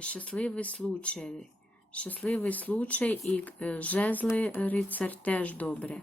щасливий случай. Щасливий случай і е, жезли рицар теж добре.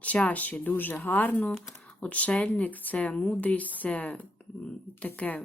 Чаші дуже гарно. Отшельник це мудрість, це таке.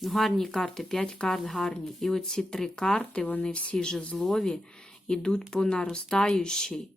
Ну, гарні карти, 5 карт гарні. І оці три карти, вони всі жезлові, ідуть по наростаючій.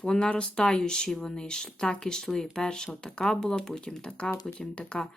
По наростаючій вони так ішли. Перша така була, потім така, потім така.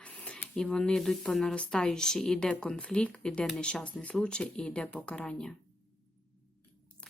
І вони йдуть по наростаючій. Іде конфлікт, іде нещасний случай і йде покарання.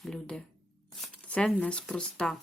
Люди. Це неспроста.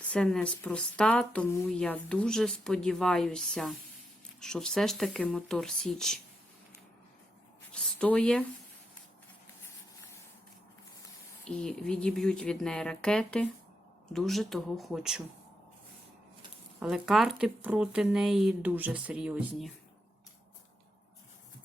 Це неспроста, тому я дуже сподіваюся, що все ж таки мотор Січ стоє і відіб'ють від неї ракети. Дуже того хочу. Але карти проти неї дуже серйозні.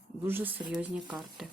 Дуже серйозні карти.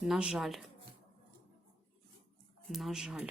На жаль. На жаль.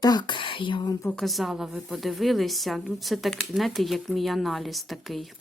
Так, я вам показала, ви подивилися. Ну, це так, знаєте, як мій аналіз такий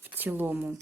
в цілому.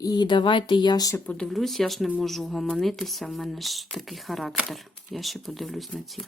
І давайте я ще подивлюсь, я ж не можу гомонитися, в мене ж такий характер. Я ще подивлюсь на цих.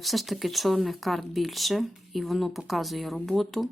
Все ж таки чорних карт більше, і воно показує роботу.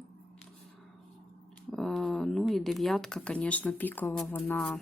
Е, Ну і дев'ятка, звісно, пікова, вона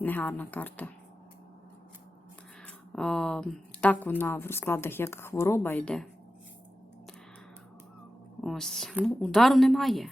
негарна карта. Е, Так вона в розкладах як хвороба йде. Ось. Ну, удару немає.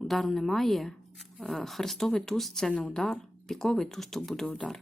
Удару немає. Е, Хрестовий туз це не удар. Піковий туз то буде удар.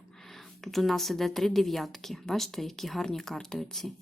Тут у нас іде три дев'ятки. Бачите, які гарні карти оці.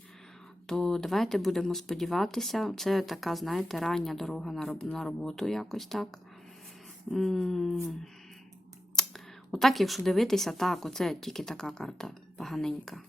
То давайте будемо сподіватися. Це така, знаєте, рання дорога на роботу якось так. Отак, якщо дивитися, так, оце тільки така карта поганенька.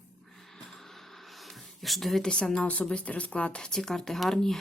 Якщо дивитися на особистий розклад, ці карти гарні,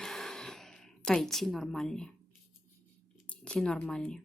та й ці нормальні. Ці нормальні.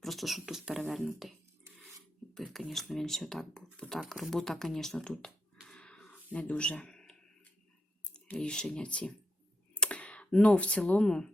Просто що тут перевернутий. Якби, звісно, він ще так був. Бо так, робота, звісно, тут не дуже рішення ці. Ну, в цілому,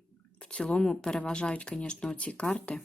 в цілому переважають, звісно, ці карти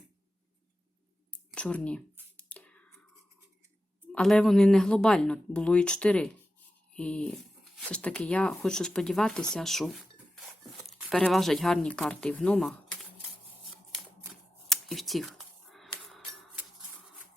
чорні. Але вони не глобально, було і чотири. І все ж таки я хочу сподіватися, що переважать гарні карти і в гномах, і в цих.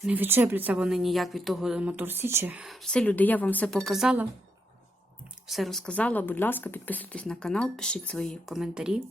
Не відчепляться вони ніяк від того мотор Січі. Все, люди, я вам все показала. Все розказала. Будь ласка, підписуйтесь на канал, пишіть свої коментарі.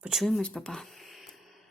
Почуємось, па-па.